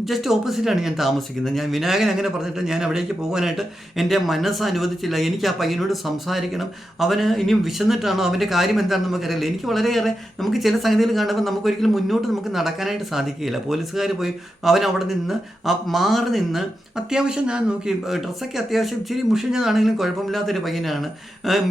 ജസ്റ്റ് ഓപ്പോസിറ്റാണ് ഞാൻ താമസിക്കുന്നത്. ഞാൻ വിനായകൻ അങ്ങനെ പറഞ്ഞിട്ട് ഞാൻ അവിടേക്ക് പോകാനായിട്ട് എന്റെ മനസ്സ് അനുവദിച്ചില്ല എനിക്ക് ആ പയ്യനോട് സംസാരിക്കണം. അവന് ഇനിയും വിശന്നിട്ടാണോ? അവന്റെ കാര്യം എന്താണെന്ന് നമുക്കറിയില്ല. എനിക്ക് വളരെയേറെ നമുക്ക് ചില സംഗതികൾ കാണുമ്പോൾ നമുക്കൊരിക്കലും മുന്നോട്ട് നമുക്ക് നടക്കാനായിട്ട് സാധിക്കുകയില്ല. പോലീസുകാർ പോയി അവൻ അവിടെ നിന്ന് ആ മാറി നിന്ന് അത്യാവശ്യം ഞാൻ നോക്കി ഡ്രസ്സൊക്കെ അത്യാവശ്യം ഇച്ചിരി മുഷിഞ്ഞതാണെങ്കിലും കുഴപ്പമില്ലാത്തൊരു പയ്യനാണ്.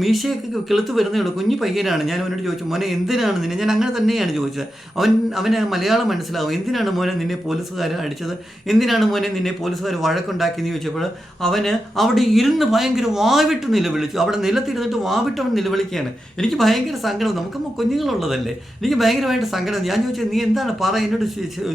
മീശയൊക്കെ കിളുത്ത് വരുന്നേ ഉള്ളൂ. കുഞ്ഞു പയ്യനാണ്. ഞാൻ അവനോട് ചോദിച്ചു മോനെ എന്തിനാണ് നിന്നെ? ഞാൻ അങ്ങനെ തന്നെയാണ് ചോദിച്ചത്. അവൻ അവന് മലയാളം മനസ്സിലാവും. എന്തിനാണ് മോനെ നിന്നെ പോലീസുകാർ അടിച്ചത്? എന്തിനാണ് മോനെ നിന്നെ പോലീസുകാർ വഴക്കുണ്ടാക്കിയെന്ന് ചോദിച്ചപ്പോൾ അവന് അവിടെ ഇരുന്ന് ഭയങ്കര വാവിട്ട് നിലവിളിച്ചു. അവിടെ നിലത്തിരുന്നിട്ട് വാവിട്ട് അവൻ നിലവിളിക്കുകയാണ്. എനിക്ക് ഭയങ്കര സങ്കടം. നമുക്ക് കുഞ്ഞുങ്ങളുള്ളതല്ലേ? എനിക്ക് ഭയങ്കരമായിട്ട് സങ്കടം. ഞാൻ ചോദിച്ചത് നീ എന്താണ്? പറ. എന്നോട്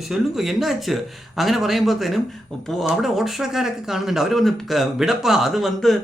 ചൊല്ലുക എന്നാച്ച് അങ്ങനെ പറയുമ്പോഴത്തേനും പോ- അവിടെ ഓട്ടോഷക്കാരൊക്കെ കാണുന്നുണ്ട്. അവർ വന്ന് വിടപ്പ. അത് വന്ന്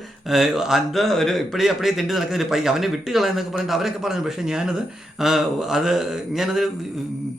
എന്താ ഒരു ഇപ്പഴേ അപ്പഴേ തെണ്ടി നടക്കുന്ന പയ്യ അവനെ വിട്ട് കളയെന്നൊക്കെ പറഞ്ഞിട്ട് അവരൊക്കെ പറഞ്ഞു. പക്ഷേ ഞാനത് അത് ഞാനത്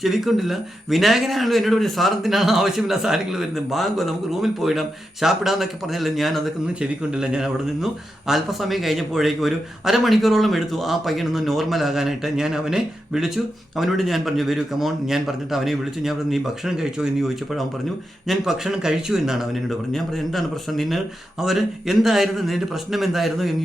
ചെവിക്കൊണ്ടില്ല. വിനായകനാണല്ലോ എന്നോട് പറഞ്ഞു സാറത്തിനാണ് ആവശ്യമില്ലാത്ത ആവശ്യമില്ല സാധനങ്ങൾ വരുന്നത്? ബാങ്കോ? നമുക്ക് റൂമിൽ പോയിടാം. ഷാപ്പിടാന്നൊക്കെ പറഞ്ഞല്ലോ ഞാൻ അതൊക്കെ ഒന്നും ചെവിക്കൊണ്ടില്ല ഞാൻ അവിടെ നിന്നു. അല്പസമയം കഴിഞ്ഞപ്പോഴേക്കും ഒരു അരമണിക്കൂറോളം എടുത്തു ആ പയ്യനൊന്ന് നോർമൽ ആകാനായിട്ട്. ഞാൻ അവനെ വിളിച്ചു. അവനോട് ഞാൻ പറഞ്ഞു വരൂ കമോൺ ഞാൻ പറഞ്ഞിട്ട് അവനെ വിളിച്ചു. ഞാൻ പറഞ്ഞു നീ ഭക്ഷണം കഴിച്ചോ? എന്ന് ചോദിച്ചപ്പോൾ അവൻ പറഞ്ഞു ഞാൻ ഭക്ഷണം കഴിച്ചു എന്നാണ് അവൻ എന്നോട് പറഞ്ഞു ഞാൻ പറഞ്ഞു എന്താണ് പ്രശ്നം? നിന്നെ അവർ എന്തായിരുന്നു? നിന്റെ പ്രശ്നം എന്തായിരുന്നു? എന്ന്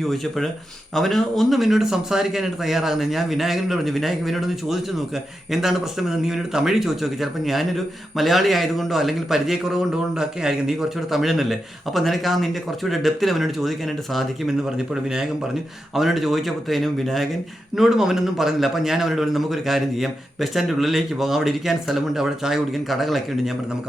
ചോദിച്ചപ്പോൾ അവന് ഒന്നും എന്നോട് സംസാരിക്കാനായിട്ട് തയ്യാറാകുന്നത് ഞാൻ വിനായകനോട് പറഞ്ഞു വിനായകൻ എന്നോടൊന്ന് ചോദിച്ചു നോക്കുക എന്താണ് പ്രശ്നം എന്ന്? നീ എന്നോട് തമിഴ് ചോദിച്ചു നോക്കി. ചിലപ്പോൾ ഞാനൊരു മലയാളി ആയതുകൊണ്ടോ അല്ലെങ്കിൽ പരിചയക്കുറവ് കൊണ്ടോ ഒക്കെ ആയിരിക്കും. നീ കുറച്ചുകൂടെ തമിഴനല്ലേ? അപ്പോൾ നിനക്ക് ആ നിന്റെ കുറച്ചുകൂടെ ഡെപ്തിൽ അവനോട് ചോദിക്കാനായിട്ട് സാധിക്കും എന്ന് പറഞ്ഞപ്പോൾ വിനായകൻ പറഞ്ഞു. അവനോട് ചോദിച്ചപ്പോഴത്തേനും വിനായകൻ എന്നോടും അവനൊന്നും പറഞ്ഞില്ല. അപ്പം ഞാൻ അവനോട് നമുക്കൊരു കാര്യം ചെയ്യാം. ബസ് സ്റ്റാൻഡിന്റെ ഉള്ളിലേക്ക് പോകാം. അവിടെ ഇരിക്കാൻ സ്ഥലമുണ്ട്. അവിടെ ചായ കുടിക്കാൻ കടകളൊക്കെ ഉണ്ട്. ഞാൻ പറഞ്ഞു നമുക്ക്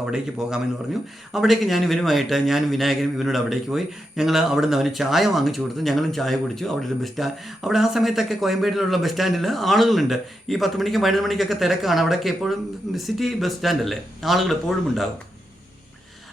അവിടേക്ക് പോകാമെന്ന് പറഞ്ഞു. അവിടേക്ക് ഞാൻ ഇവനുമായിട്ട് ഞാൻ വിനായകനും ഇവനോട് അവിടേക്ക് പോയി. ഞങ്ങൾ അവിടെ നിന്ന് അവന് ചായ വാങ്ങിച്ചു കൊടുത്തു. ഞങ്ങളും ചായ കുടിച്ചു. അവിടെ ഒരു ബസ് സ്റ്റാൻഡ് അവിടെ ആ സമയത്തൊക്കെ കോയമ്പേട്ടിലുള്ള ബസ് സ്റ്റാൻഡിൽ ആളുകളുണ്ട്. ഈ പത്ത് മണിക്കും പതിനൊന്ന് മണിക്കൊക്കെ തിരക്കാണ്. അവിടെയൊക്കെ എപ്പോഴും സിറ്റി ബസ് സ്റ്റാൻഡല്ലേ ആളുകൾ എപ്പോഴും ഉണ്ടാകും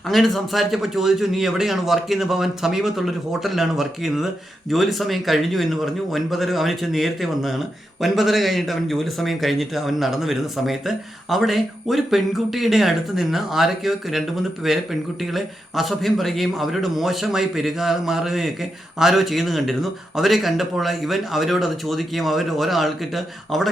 അങ്ങനെ സംസാരിച്ചപ്പോൾ ചോദിച്ചു നീ എവിടെയാണ് വർക്ക് ചെയ്യുന്നത്? അവൻ സമീപത്തുള്ളൊരു ഹോട്ടലിലാണ് വർക്ക് ചെയ്യുന്നത്. ജോലി സമയം കഴിഞ്ഞു എന്ന് പറഞ്ഞു. ഒൻപതര അവന് ഇച്ചിരി നേരത്തെ വന്നതാണ്. ഒൻപതര കഴിഞ്ഞിട്ട് അവൻ ജോലി സമയം കഴിഞ്ഞിട്ട് അവൻ നടന്നു വരുന്ന സമയത്ത് അവിടെ ഒരു പെൺകുട്ടിയുടെ അടുത്ത് നിന്ന് ആരൊക്കെയോ രണ്ട് മൂന്ന് പേരെ പെൺകുട്ടികളെ അസഭ്യം പറയുകയും അവരോട് മോശമായി പെരുമാറുകയൊക്കെ ആരോ ചെയ്യുന്നു കണ്ടിരുന്നു. അവരെ കണ്ടപ്പോൾ ഇവൻ അവരോട് അത് ചോദിക്കുകയും അവർ ഒരാൾക്കിട്ട് അവിടെ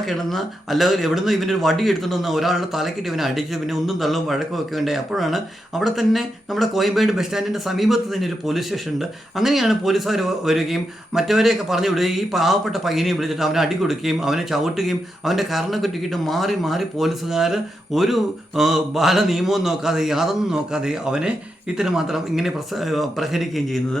കിടന്ന അല്ലാതെ എവിടുന്ന് ഇവനൊരു വടി എടുത്തുകൊണ്ടുവന്ന ഒരാളുടെ തലക്കിട്ട് ഇവനെ അടിച്ചു പിന്നെ ഒന്നും തള്ളും വഴക്കും ഒക്കെ ഉണ്ടായി. അപ്പോഴാണ് അവിടെ തന്നെ നമ്മുടെ കോയമ്പേട് ബസ് സ്റ്റാൻഡിന്റെ സമീപത്ത് തന്നെ ഒരു പോലീസ് സ്റ്റേഷൻ ഉണ്ട്. അങ്ങനെയാണ് പോലീസുകാർ വരികയും മറ്റവരെയൊക്കെ പറഞ്ഞു വിടുകയും ഈ പാവപ്പെട്ട പയ്യനെ വിളിച്ചിട്ട് അവനെ അടി കൊടുക്കുകയും അവനെ ചവിട്ടുകയും അവന്റെ കരണൊക്കെ കുറ്റിക്കിട്ട് മാറി മാറി പോലീസുകാർ ഒരു ബാലനിയമവും ബാല നിയമവും നോക്കാതെ യാതൊന്നും നോക്കാതെ അവനെ ഇത്തരം മാത്രം ഇങ്ങനെ പ്രസ പ്രഹരിക്കുകയും ചെയ്യുന്നത്.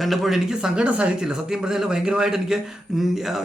കണ്ടപ്പോൾ എനിക്ക് സങ്കടം സഹിച്ചില്ല. സത്യം പറഞ്ഞാൽ ഭയങ്കരമായിട്ട് എനിക്ക്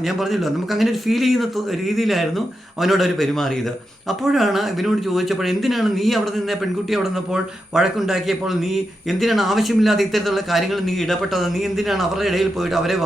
ഞാൻ പറഞ്ഞല്ലോ നമുക്ക് അങ്ങനെ ഒരു ഫീൽ ചെയ്യുന്ന രീതിയിലായിരുന്നു അവനോട് അവർ പെരുമാറിയത്. അപ്പോഴാണ് ഇവനോട് ചോദിച്ചപ്പോൾ എന്തിനാണ് നീ അവിടെ നിന്ന് പെൺകുട്ടി അവിടെ നിന്നപ്പോൾ വഴക്കുണ്ടാക്കിയപ്പോൾ നീ എന്തിനാണ് ആവശ്യമില്ലാത്ത ഇത്തരത്തിലുള്ള കാര്യങ്ങൾ നീ ഇടപെട്ടത്? നീ എന്തിനാണ് അവരുടെ ഇടയിൽ പോയിട്ട് അവരെ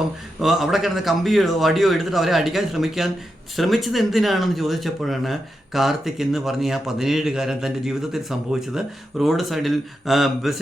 അവിടെ കിടന്ന കമ്പിയോ വടിയോ എടുത്തിട്ട് അവരെ അടിക്കാൻ ശ്രമിക്കാൻ ശ്രമിച്ചത് എന്തിനാണെന്ന് ചോദിച്ചപ്പോഴാണ് കാർത്തിക് എന്ന് പറഞ്ഞ ആ പതിനേഴുകാരൻ തന്റെ ജീവിതത്തിൽ സംഭവിച്ചത്. റോഡ് സൈഡിൽ ആ,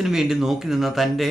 ബസ്സിന് വേണ്ടി നോക്കി നിന്ന തന്റെ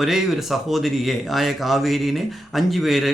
ഒരേ ഒരു സഹോദരിയെ ആയ കാവേരിനെ അഞ്ചു പേരെ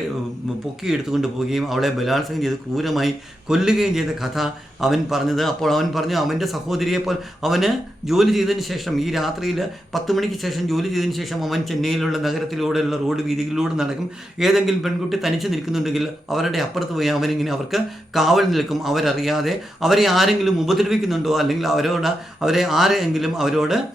പൊക്കിയെടുത്തുകൊണ്ട് പോവുകയും അവളെ ബലാത്സംഗം ചെയ്ത് ക്രൂരമായി കൊല്ലുകയും ചെയ്ത കഥ അവൻ പറഞ്ഞത്. അപ്പോൾ അവൻ പറഞ്ഞു അവന്റെ സഹോദരിയെ പോലെ അവന് ജോലി ചെയ്തതിന് ശേഷം ഈ രാത്രിയിൽ പത്ത് മണിക്ക് ശേഷം ജോലി ചെയ്തതിന് ശേഷം അവൻ ചെന്നൈയിലുള്ള നഗരത്തിലൂടെയുള്ള റോഡ് വീതികളിലൂടെ നടക്കും. ഏതെങ്കിലും പെൺകുട്ടി തനിച്ച് നിൽക്കുന്നുണ്ടെങ്കിൽ അവരുടെ അപ്പുറത്ത് പോയി അവനിങ്ങനെ അവർക്ക് കാവൽ നിൽക്കും. അവരറിയാതെ അവരെ ആരെങ്കിലും ഉപദ്രവിക്കുന്നുണ്ടോ? അല്ലെങ്കിൽ അവരോട് അവരെ ആരെങ്കിലും അവരോട്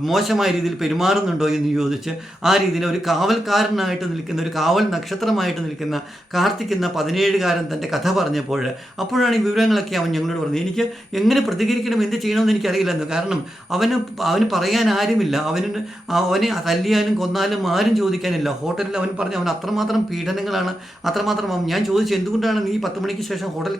മോശമായ രീതിയിൽ പെരുമാറുന്നുണ്ടോ എന്ന് ചോദിച്ച് ആ രീതിയിൽ ഒരു കാവൽക്കാരനായിട്ട് നിൽക്കുന്ന ഒരു കാവൽ നക്ഷത്രമായിട്ട് നിൽക്കുന്ന കാർത്തിക് എന്ന പതിനേഴുകാരൻ തന്റെ കഥ പറഞ്ഞപ്പോൾ അപ്പോഴാണ് ഈ വിവരങ്ങളൊക്കെ അവൻ ഞങ്ങളോട് പറഞ്ഞത്. എനിക്ക് എങ്ങനെ പ്രതികരിക്കണം എന്ത് ചെയ്യണമെന്ന് എനിക്കറിയില്ലെന്ന് കാരണം അവന് അവന് പറയാൻ ആരുമില്ല. അവന് അവനെ തല്ലിയാലും കൊന്നാലും ആരും ചോദിക്കാനില്ല. ഹോട്ടലിൽ അവൻ പറഞ്ഞു അവൻ അത്രമാത്രം പീഡനങ്ങളാണ്. അത്രമാത്രം ഞാൻ ചോദിച്ചു എന്തുകൊണ്ടാണ് നീ പത്ത് മണിക്ക് ശേഷം ഹോട്ടലിൽ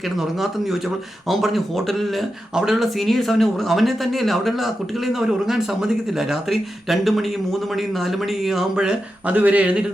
കിടന്ന് ഉറങ്ങാത്തെന്ന് ചോദിച്ചപ്പോൾ അവൻ പറഞ്ഞു ഹോട്ടലിൽ അവിടെയുള്ള സീനിയേഴ്സ് അവനെ അവനെ തന്നെയല്ല അവിടെയുള്ള കുട്ടികളിൽ നിന്ന് അവർ ഉറങ്ങാൻ സമ്മതിക്കത്തില്ല. രാത്രി രണ്ട് മണി മൂന്ന് മണി നാല് മണി ആകുമ്പോൾ അതുവരെ എഴുന്നേറ്റ്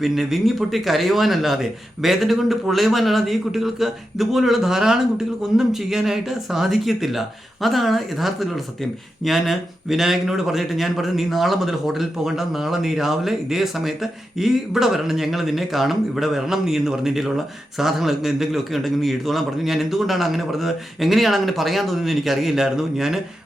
പിന്നെ വിങ്ങിപ്പൊട്ടി കരയുവാനല്ലാതെ വേദന കൊണ്ട് പൊള്ളയുവാനല്ലാതെ ഈ കുട്ടികൾക്ക് ഇതുപോലുള്ള ധാരാളം കുട്ടികൾക്ക് ഒന്നും ചെയ്യാനായിട്ട് സാധിക്കത്തില്ല. അതാണ് യഥാർത്ഥത്തിലുള്ള സത്യം. ഞാൻ വിനായകനോട് പറഞ്ഞിട്ട് ഞാൻ പറഞ്ഞു നീ നാളെ മുതൽ ഹോട്ടലിൽ പോകണ്ട. നാളെ നീ രാവിലെ ഇതേ സമയത്ത് ഈ ഇവിടെ വരണം. ഞങ്ങൾ നിന്നെ കാണും. ഇവിടെ വരണം നീ എന്ന് പറഞ്ഞതിലുള്ള സാധനങ്ങൾ എന്തെങ്കിലുമൊക്കെ ഉണ്ടെങ്കിൽ നീ എടുത്തോളാൻ പറഞ്ഞു. ഞാൻ എന്തുകൊണ്ടാണ് അങ്ങനെ പറഞ്ഞത്? എങ്ങനെയാണ് അങ്ങനെ പറയാൻ തോന്നുന്നത് എനിക്കറിയില്ലായിരുന്നു. ഞാൻ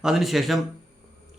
അതിനുശേഷം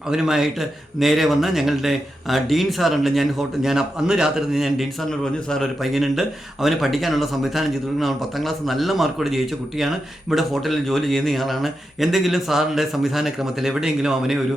അവനുമായിട്ട് നേരെ വന്ന് ഞങ്ങളുടെ ഡീൻ സാറുണ്ട്. ഞാൻ ഹോട്ടൽ ഞാൻ അന്ന് രാത്രി ഞാൻ ഡീൻ സാറിനോട് പറഞ്ഞു സാർ ഒരു പയ്യനുണ്ട്. അവന് പഠിക്കാനുള്ള സംവിധാനം ചെയ്തു അവൻ പത്താം ക്ലാസ് നല്ല മാർക്കോടെ ജയിച്ച കുട്ടിയാണ്. ഇവിടെ ഹോട്ടലിൽ ജോലി ചെയ്യുന്ന ആളാണ് എന്തെങ്കിലും സാറിന്റെ സംവിധാന ക്രമത്തിൽ എവിടെയെങ്കിലും അവനെ ഒരു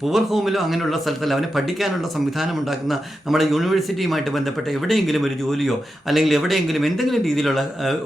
പുവർ ഹോമിലോ അങ്ങനെയുള്ള സ്ഥലത്തിൽ അവനെ പഠിക്കാനുള്ള സംവിധാനം ഉണ്ടാക്കുന്ന നമ്മുടെ യൂണിവേഴ്സിറ്റിയുമായിട്ട് ബന്ധപ്പെട്ട എവിടെയെങ്കിലും ഒരു ജോലിയോ അല്ലെങ്കിൽ എവിടെയെങ്കിലും എന്തെങ്കിലും രീതിയിലുള്ള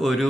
ഒരു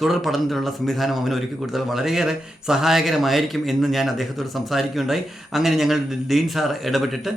തുടർ പഠനത്തിനുള്ള സംവിധാനം അവന് ഒരുക്കി കൊടുത്താൽ വളരെയേറെ സഹായകരമായിരിക്കും എന്ന് ഞാൻ അദ്ദേഹത്തോട് സംസാരിക്കുകയുണ്ടായി. അങ്ങനെ ഞങ്ങൾ ഡീൻ സാർ ഇടപെട്ടിട്ട്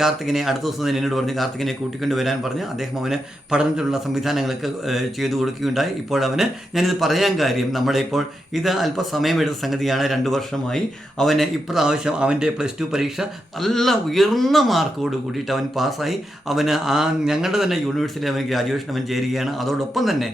കാർത്തികനെ അടുത്ത ദിവസം തന്നെ എന്നോട് പറഞ്ഞ് കാർത്തികിനെ കൂട്ടിക്കൊണ്ട് വരാൻ പറഞ്ഞ് അദ്ദേഹം അവന് പഠനത്തിലുള്ള സംവിധാനങ്ങളൊക്കെ ചെയ്തു കൊടുക്കുകയുണ്ടായി. ഇപ്പോൾ അവന് ഞാനിത് പറയാൻ കാര്യം നമ്മുടെ ഇപ്പോൾ ഇത് അല്പസമയമെടുത്ത സംഗതിയാണ്. രണ്ട് വർഷമായി അവന് ഇപ്രാവശ്യം അവന്റെ പ്ലസ് ടു പരീക്ഷ നല്ല ഉയർന്ന മാർക്കോട് കൂടിയിട്ട് അവൻ പാസ്സായി. അവന് ആ ഞങ്ങളുടെ തന്നെ യൂണിവേഴ്സിറ്റിയിൽ അവൻ ഗ്രാജുവേഷൻ അവൻ ചേരുകയാണ്. അതോടൊപ്പം തന്നെ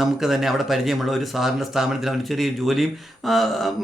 നമുക്ക് തന്നെ അവിടെ പരിചയമുള്ള ഒരു സാറിന്റെ സ്ഥാപനത്തിൽ അവന് ചെറിയ ജോലിയും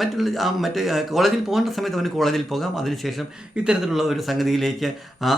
മറ്റുള്ള മറ്റേ മറ്റ് കോളേജിൽ പോകേണ്ട സമയത്ത് അവന് കോളേജിൽ പോകാം. അതിനുശേഷം ഇത്തരത്തിലുള്ള ഒരു സംഗതിയിലേക്ക്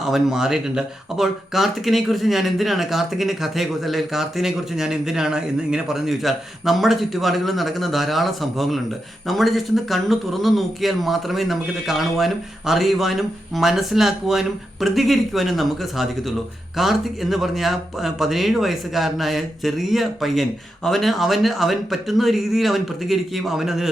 അവൻ മാറിയിട്ടുണ്ട്. അപ്പോൾ കാർത്തികിനെ കുറിച്ച് ഞാൻ എന്തിനാണ് കാർത്തികിന്റെ കഥയെക്കുറിച്ച് അല്ലെങ്കിൽ കാർത്തികിനെ കുറിച്ച് ഞാൻ എന്തിനാണ് എന്ന് ഇങ്ങനെ പറഞ്ഞു ചോദിച്ചാൽ നമ്മുടെ ചുറ്റുപാടുകളിൽ നടക്കുന്ന ധാരാളം സംഭവങ്ങളുണ്ട്. നമ്മൾ ജസ്റ്റ് ഒന്ന് കണ്ണു തുറന്നു നോക്കിയാൽ മാത്രമേ നമുക്കിത് കാണുവാനും അറിയുവാനും മനസ്സിലാക്കുവാനും പ്രതികരിക്കുവാനും നമുക്ക് സാധിക്കത്തുള്ളൂ. കാർത്തിക് എന്ന് പറഞ്ഞ ആ പതിനേഴ് വയസ്സുകാരനായ ചെറിയ പയ്യൻ അവന് അവന് അവൻ പറ്റുന്ന രീതിയിൽ അവൻ പ്രതികരിക്കുകയും അവൻ അതിന്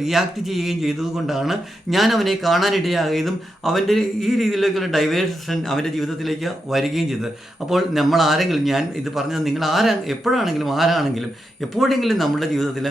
റിയാക്ട് ചെയ്യുകയും ചെയ്തതുകൊണ്ടാണ് ഞാൻ അവനെ കാണാനിടയായതും അവന്റെ ഈ രീതിയിലേക്കുള്ള ഡൈവേർഷൻ അവന്റെ ജീവിതത്തിലേക്ക് വരികയും ചെയ്തത് അപ്പോൾ നമ്മൾ ആരെങ്കിലും ഞാൻ ഇത് പറഞ്ഞത് നിങ്ങൾ ആരാ എപ്പോഴാണെങ്കിലും ആരാണെങ്കിലും എപ്പോഴെങ്കിലും നമ്മുടെ ജീവിതത്തിൽ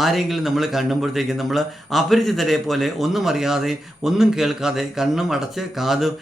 ആരെങ്കിലും നമ്മൾ കണ്ടുമ്പോഴത്തേക്കും നമ്മൾ അപരിചിതരെ പോലെ ഒന്നും അറിയാതെ ഒന്നും കേൾക്കാതെ കണ്ണും അടച്ച് കാതും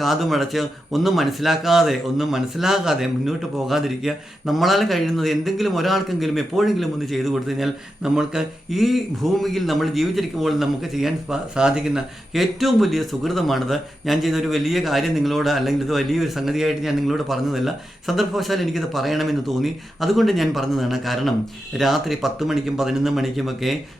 കാതും അടച്ച് ഒന്നും മനസ്സിലാക്കാതെ ഒന്നും മനസ്സിലാകാതെ മുന്നോട്ട് പോകാതിരിക്കുക നമ്മളാൽ കഴിയുന്നത് എന്തെങ്കിലും ഒരാൾക്കെങ്കിലും എപ്പോഴെങ്കിലും ഒന്ന് ചെയ്തു കൊടുത്തു കഴിഞ്ഞാൽ നമ്മൾക്ക് ഈ ഭൂമിയിൽ നമ്മൾ ജീവിച്ചിരിക്കുമ്പോൾ നമുക്ക് ചെയ്യാൻ സാധിക്കുന്ന ഏറ്റവും വലിയ സുഹൃതമാണത്. ഞാൻ ചെയ്യുന്ന ഒരു വലിയ കാര്യം നിങ്ങളോട് അല്ലെങ്കിൽ ഇത് വലിയൊരു സംഗതിയായിട്ട് ഞാൻ നിങ്ങളോട് പറഞ്ഞതല്ല. സന്ദർഭവശാൽ എനിക്കിത് പറയണമെന്ന് തോന്നി. അതുകൊണ്ട് ഞാൻ പറഞ്ഞതാണ് കാരണം രാത്രി പത്ത് മണിക്കും പതിനൊന്ന് മണിക്കുമൊക്കെ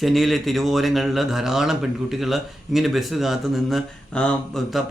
ചെന്നൈയിലെ തിരുവോരങ്ങളിൽ ധാരാളം പെൺകുട്ടികൾ ഇങ്ങനെ ബസ് കാത്ത് നിന്ന്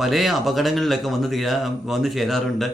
പല അപകടങ്ങളിലൊക്കെ വന്ന് തീരാ വന്ന് ചേരാറുണ്ട്.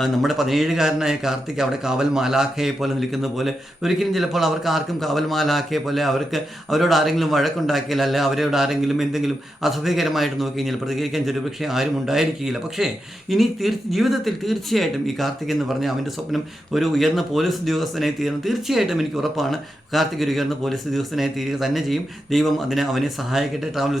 നമ്മുടെ പതിനേഴുകാരനായ കാർത്തിക് അവിടെ കാവൽ മാലാഖയെ പോലെ നിൽക്കുന്ന പോലെ ഒരിക്കലും ചിലപ്പോൾ അവർക്ക് ആർക്കും കാവൽ മാലാഖയെ പോലെ അവർക്ക് അവരോട് ആരെങ്കിലും വഴക്കുണ്ടാക്കിയാൽ അല്ല അവരോട് ആരെങ്കിലും എന്തെങ്കിലും അസഭ്യകരമായിട്ട് നോക്കി കഴിഞ്ഞാൽ പ്രതികരിക്കാൻ ചെറുപക്ഷെ ആരും ഉണ്ടായിരിക്കുകയില്ല. പക്ഷേ ഇനി തീർച്ച ജീവിതത്തിൽ തീർച്ചയായിട്ടും ഈ കാർത്തിക് എന്ന് പറഞ്ഞാൽ അവന്റെ സ്വപ്നം ഒരു ഉയർന്ന പോലീസ് ഉദ്യോഗസ്ഥനായി തീർന്നു തീർച്ചയായിട്ടും എനിക്ക് ഉറപ്പാണ് കാർത്തിക് ഒരു ഉയർന്ന പോലീസ് ഉദ്യോഗസ്ഥനായി തീരുക തന്നെ ചെയ്യും. ദൈവം അതിനെ അവനെ സഹായിക്കട്ടെ. ട്രാവൽ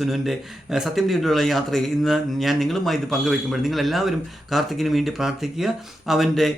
സുനുവിന്റെ സത്യം തീരുള്ള യാത്രയിൽ ഇന്ന് ഞാൻ നിങ്ങളുമായി ഇത് പങ്കുവയ്ക്കുമ്പോൾ നിങ്ങളെല്ലാവരും കാർത്തിക്കിന് വേണ്ടി പ്രാർത്ഥിക്കുക. അവന്റെ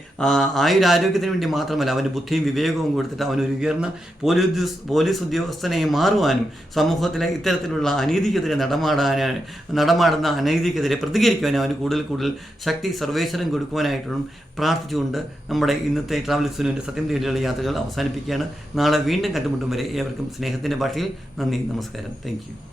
ആയുരാരോഗ്യത്തിന് വേണ്ടി മാത്രമല്ല അവന്റെ ബുദ്ധിയും വിവേകവും കൊടുത്തിട്ട് അവനൊരു ഉയർന്ന പോലീസ് പോലീസ് ഉദ്യോഗസ്ഥനായി മാറുവാനും സമൂഹത്തിലെ ഇത്തരത്തിലുള്ള അനീതിക്കെതിരെ നടമാടാൻ നടമാടുന്ന അനീതിക്കെതിരെ പ്രതികരിക്കുവാനും അവന് കൂടുതൽ കൂടുതൽ ശക്തി സർവേശ്വരം കൊടുക്കുവാനായിട്ടും പ്രാർത്ഥിച്ചുകൊണ്ട് നമ്മുടെ ഇന്നത്തെ ട്രാവൽ സുനുവിന്റെ സത്യം തേടിയുള്ള യാത്രകൾ അവസാനിപ്പിക്കുകയാണ്. നാളെ വീണ്ടും കണ്ടുമുട്ടും വരെ ഏവർക്കും സ്നേഹത്തിന്റെ ഭാഷയിൽ നന്ദി നമസ്കാരം. താങ്ക്